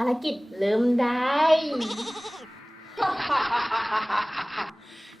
ารกิจเริ่มได้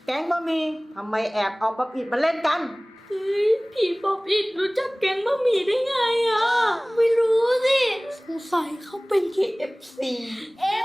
แก๊งบะหมี่ทำไมแอบเอาป๊อปอิดมาเล่นกัน เฮ้ยผีป๊อปอิดรู้จักแก๊งบะหมี่ได้ไงอะ ไม่รู้สิสงสัยเขาเป็น KFC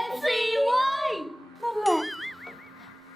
MC เว้ยนั่นแหละ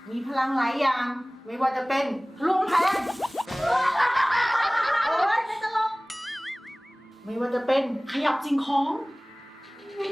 มีพลังหลายอย่าง ไม่ว่าจะเป็นลุงแพงโอ้ยไม่ตลก ไม่ว่าจะเป็นขยับสิ่งของ เอ้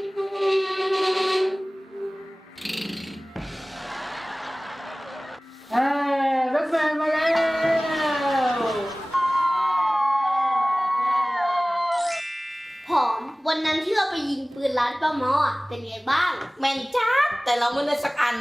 ยรถไฟมาแล้ว ผอมวันนั้นที่เราไปยิงปืนร้านป้าหมออะเป็นไงบ้าง แม่นจ้าแต่เราไม่ได้สักอัน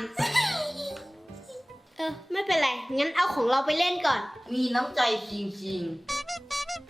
เออ ไม่เป็นไร งั้นเอาของเราไปเล่นก่อน มีน้ำใจจริง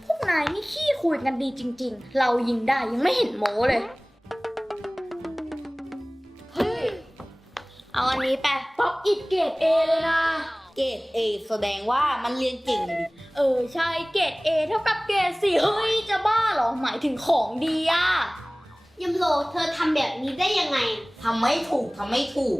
พวกนายนี่ขี้คุยกันดีจริง ๆ เรายิงได้ยังไม่เห็นโม้เลย เอาอันนี้ไปป๊อปอิดเกรดเอเลยนะๆเกรดเอแสดงว่ามันเรียนเก่งดิเออใช่เกรดเอเท่ากับเกรดสี่เฮ้ยจะบ้าเหรอหมายถึงของดีอะยมโลเธอทำแบบนี้ได้ยังไง ทำไม่ถูกทำไม่ถูก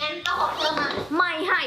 งั้นเอาของเธอมา ไม่ให้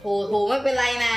โถโถไม่เป็นไรนะ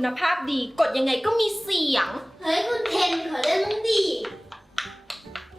คุณภาพดี กดยังไงก็มีเสียง เฮ้ยคุณเทนขอเล่นมุ้งดี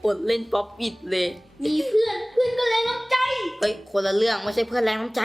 อดเล่นป๊อปอิดเลย มีเพื่อนเพื่อนก็เลยน้ำใจ เอ้ย คนละเรื่องไม่ใช่เพื่อนแรงน้ำใจ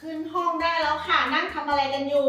ขึ้นห้องได้แล้วค่ะ นั่งทำอะไรกันอยู่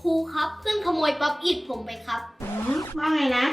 ครูครับเพื่อนขโมยป๊อปอิดผมไปครับอืมว่าไงนะ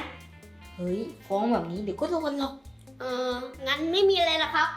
เฮ้ยฟ้องแบบนี้เดี๋ยวก็โดนหรอก เอองั้นไม่มีอะไรละครับ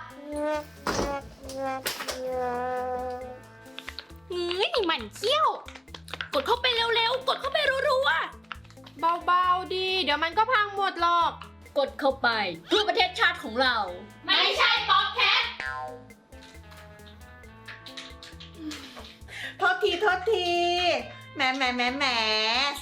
เฮ้ยหมันเขี้ยว กดเข้าไปเร็วๆ กดเข้าไปรัวๆ เบาๆดี เดี๋ยวมันก็พังหมดหรอก กดเข้าไปเพื่อประเทศชาติของเรา ไม่ใช่ป๊อปแคทโทษทีโทษทีแหมแหมแหมแหม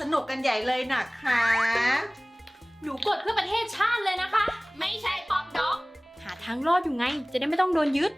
สนุกกันใหญ่เลยนะคะ หนูกดเพื่อประเทศชาติเลยนะคะ ไม่ใช่ป๊อปด็อก หาทางรอดอยู่ไง จะได้ไม่ต้องโดนยึด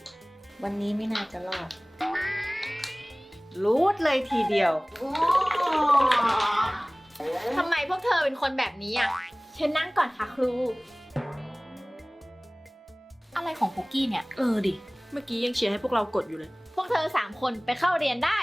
วันนี้ไม่น่าจะรอด รูดเลยทีเดียว ทำไมพวกเธอเป็นคนแบบนี้อะ เชิญนั่งก่อนค่ะครู อะไรของปุกกี้เนี่ย เออดิ เมื่อกี้ยังเชียร์ให้พวกเรากดอยู่เลย พวกเธอสามคนไปเข้าเรียนได้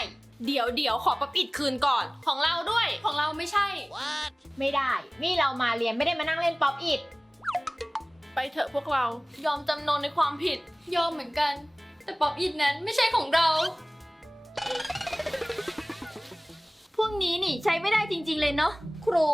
เดี๋ยวเดี๋ยวขอป๊อปอิดคืนก่อน ของเราด้วย ของเราไม่ใช่ ไม่ได้ นี่เรามาเรียนไม่ได้มานั่งเล่นป๊อปอิดไปเถอะพวกเรา ยอมจำนนในความผิด ยอมเหมือนกัน แต่ป๊อปอิดนั้นไม่ใช่ของเรา พวกนี้นี่ใช้ไม่ได้จริง ๆ เลยเนาะครู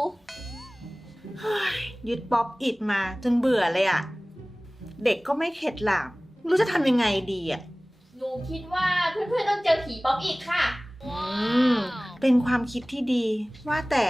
ยึดป๊อปอิดมาจนเบื่อเลยอะเด็กก็ไม่เข็ดหลาบไม่รู้จะทำยังไงดีอะหนูคิดว่าเพื่อนๆต้องเจอผีป๊อปอิดค่ะ อืม เป็นความคิดที่ดี ว่าแต่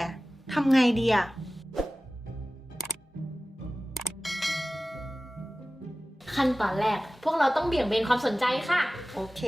ทำไงดีอะขั้นตอนแรก พวกเราต้องเบี่ยงเบนความสนใจค่ะ โอเค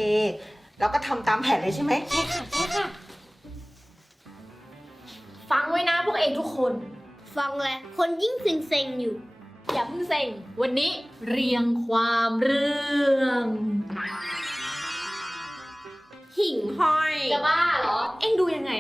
แล้วก็ทำตามแผนเลยใช่ไหม ใช่ค่ะใช่ค่ะ ฟังไว้นะพวกเองทุกคน ฟังเลยคนยิ่งเซ็งๆอยู่ อย่าเพิ่งเซ็ง วันนี้เรียงความเรื่อง หิ่งห้อย จะบ้าเหรอ เอ็งดูยังไง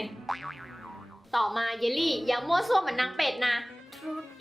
ต่อมาเยลลี่อย่ามั่วซั่วเหมือนนางเป็ดนะ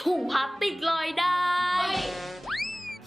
ถุงพลาสติกเลยได้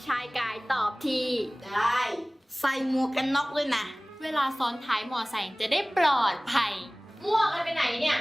ชายกายตอบที ได้ ใส่หมวกกันน็อกด้วยนะ เวลาซ้อนท้ายมอไซค์จะได้ปลอดภัย มั่วกันไปไหนเนี่ย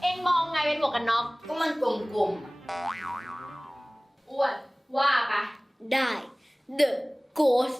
เอ็งมองไงเป็นหมวกกันน็อกก็มันกลมอ้วนว่าไปได้ The Ghost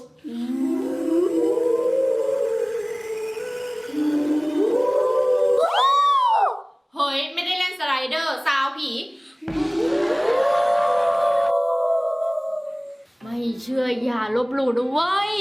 เฮ้ย ไม่ได้เล่นสไลเดอร์ซาวผี ไม่เชื่ออย่าลบหลู่นะเว้ย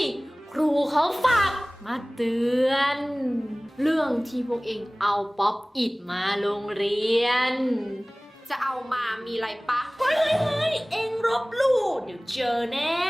ครูเขาฝากมาเตือน เรื่องที่พวกเองเอาป๊อปอิดมาโรงเรียน จะเอามามีอะไรปะเฮ้ยเฮ้ยเฮ้ยเอ็งรบหลู่เดี๋ยวเจอแน่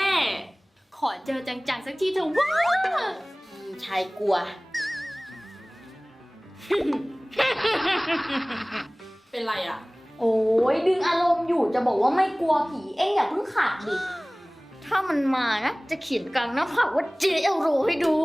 ขอเจอจังๆสักทีเถอะว่าๆอืมชายกลัว เป็นไรอะ โอ้ยดึงอารมณ์อยู่จะบอกว่าไม่กลัวผีเอ็งอย่าเพิ่งขาดดิทถ้ามันมานะ จะเขียนกลางหน้าผากว่าเจเอลโรให้ดู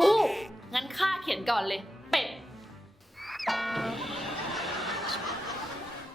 งั้นข้าเขียนก่อนเลย เป็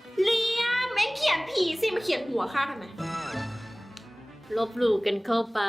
ดเลียมเอ็งเขียนผีสิมาเขียนหัวข้าทำไม ลบหลู่กันเข้าไป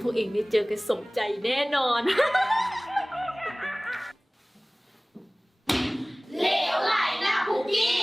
พวกเองได้เจอกันสมใจแน่นอน เลวไหลนะผูกี้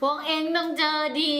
พวกเองต้องเจอดี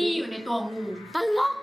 ดีอยู่ในตัวงู ตลก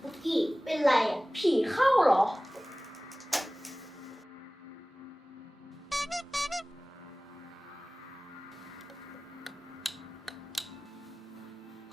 ปุกกี้เป็นไรอะ ผีเข้าเหรอ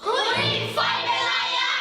เฮ้ย ไฟเป็นไรอะ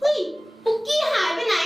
เฮ้ย ปุกกี้หายไปไหน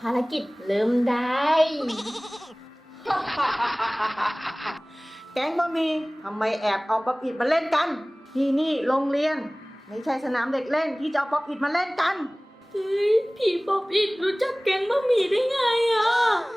ภารกิจเริ่มได้ แก๊งบะหมีทำไมแอบเอาป๊อปอิดมาเล่นกัน ที่นี่โรงเรียน ไม่ใช่สนามเด็กเล่นที่จะเอาป๊อปอิดมาเล่นกัน เฮ้ยผีป๊อปอิดรู้จักแก๊งบะหมี่ได้ไงอะ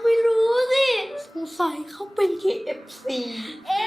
ไม่รู้สิ สงสัยเขาเป็น KFC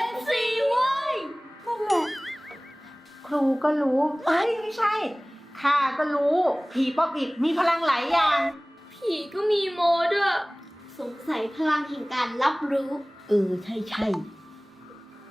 MC เว้ยครูก็รู้ เอ้ยไม่ใช่ ข้าก็รู้ ผีป๊อปอิดมีพลังหลายอย่าง ผีก็มีโมด้วยสงสัยพลังแห่งการรับรู้ เออ ใช่ใช่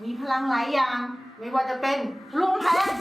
มีพลังหลายอย่าง ไม่ว่าจะเป็นลุงแพง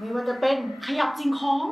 ไม่ว่าจะเป็นขยับสิ่งของ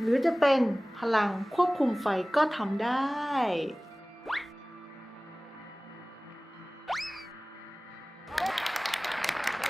หรือจะเป็นพลังควบคุมไฟก็ทำได้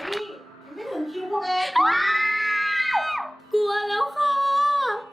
นี่ยังไม่ถึงคิวพวกเองกลัวแล้วค่ะ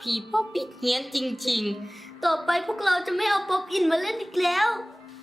ผีพ่อปิดเฮี้ยนจริง ๆ ต่อไปพวกเราจะไม่เอาป๊อปอินมาเล่นอีกแล้ว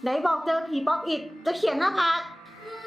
ไหนบอกเจอผีป๊อปอิดจะเขียนหน้าผาก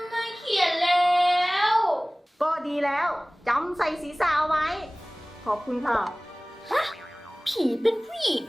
ไม่เขียนแล้ว ก็ดีแล้วจำใส่ศีรษะเอาไว้ ขอบคุณค่ะผีเป็นผู้หญิง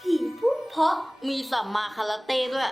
ผีพูดเพราะๆมีสัมมาคาราเต้ด้วย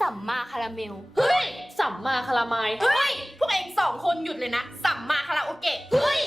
สัมมาคาราเมล เฮ้ย สัมมาคารามายเฮ้ย พวกเองสองคนหยุดเลยนะ สัมมาคาราโอเกะ เฮ้ย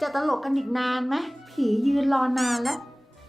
จะตลกกันอีกนานไหมผียืนรอนานแล้ว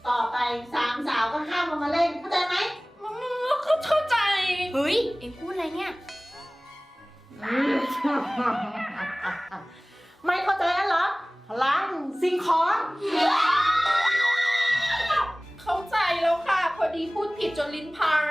ต่อไปสามสาวก็ข้ามมามาเล่นเข้าใจไหม เข้าใจ เฮ้ย เอ็งพูดอะไรเนี่ย ไม่เข้าใจแล้วเหรอพลังสิ่งของ เข้าใจแล้วค่ะ พอดีพูดผิดจนลิ้นพัน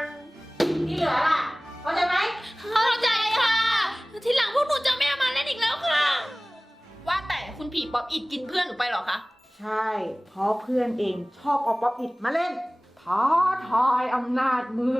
ที่เหลือล่ะเข้าใจไหมเข้าใจค่ะ ทีหลังพวกหนูจะไม่เอามาเล่นอีกแล้วค่ะ ว่าแต่คุณผีป๊อปอิดกินเพื่อนหนูไปเหรอคะ ใช่ เพราะเพื่อนเองชอบเอาป๊อปอิดมาเล่น ท้าทายอำนาจมื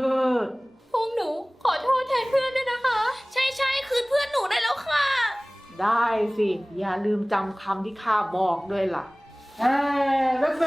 ดพวกหนูขอโทษแทนเพื่อนด้วยนะคะ ใช่ใช่คืนเพื่อนหนูได้แล้วค่ะ ได้สิ อย่าลืมจำคำที่ข้าบอกด้วยล่ะเอ้ยแบ็คแม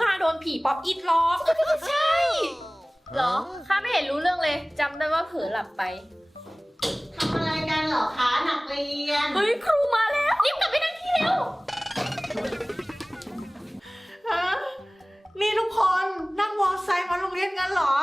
ข้าโดนผีป๊อปอิดหลอกใช่ เหรอข้าไม่เห็นรู้เรื่องเลยจำได้ว่าเผลอหลับไป ทำอะไรกันเหรอคะนักเรียน เฮ้ยครูมาแล้วรีบกลับไปนั่งที่เร็วฮะนี่ทุกคนนั่งมอไซค์มาโรงเรียนกันเหรอ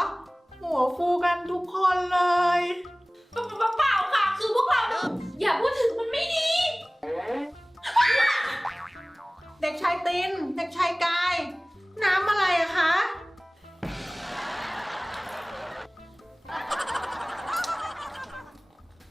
หัวฟูกันทุกคนเลย เปล่าค่ะ คือพวกเราเนี่ยอย่าพูดถึงมันไม่ดี เด็กชายติน เด็กชายกาย น้ำอะไรอะคะ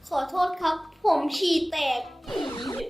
ขอโทษครับ ผมฉี่แตก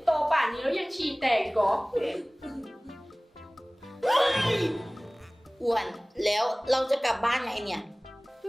โตป่านนี้แล้วยังฉี่แตกอีกเหรออ้วนแล้วเราจะกลับบ้านไงเนี่ย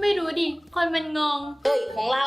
ไม่รู้ดิ คนมันงง เอ้ยของเรา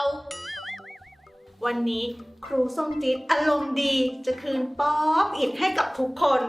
วันนี้ครูส้มจิตอารมณ์ดีจะคืนป๊อปอิดให้กับทุกคน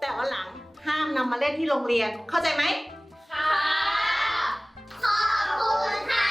แต่วันหลัง ห้ามนำมาเล่นที่โรงเรียน เข้าใจไหม ค่ะขอบคุณค่ะ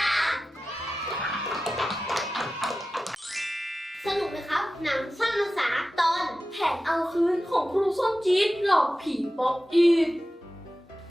สนุกนะครับ หนังสั้นภาษาตอนแผนเอาคืนของครูส้มจี๊ดหลอกผีป๊อปอีก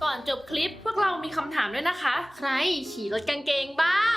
ก่อนจบคลิปพวกเรามีคำถามด้วยนะคะ ใครฉี่รถกางเกงบ้าง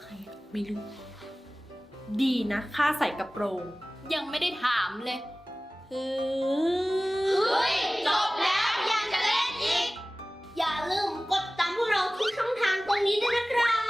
ใครอะไม่รู้ ดีนะข้าใส่กระโปรง ยังไม่ได้ถามเลย เฮ้ย จบแล้วยังจะเล่นอีก อย่าลืมกดตามพวกเราที่ช่องทางตรงนี้ด้วยนะครับ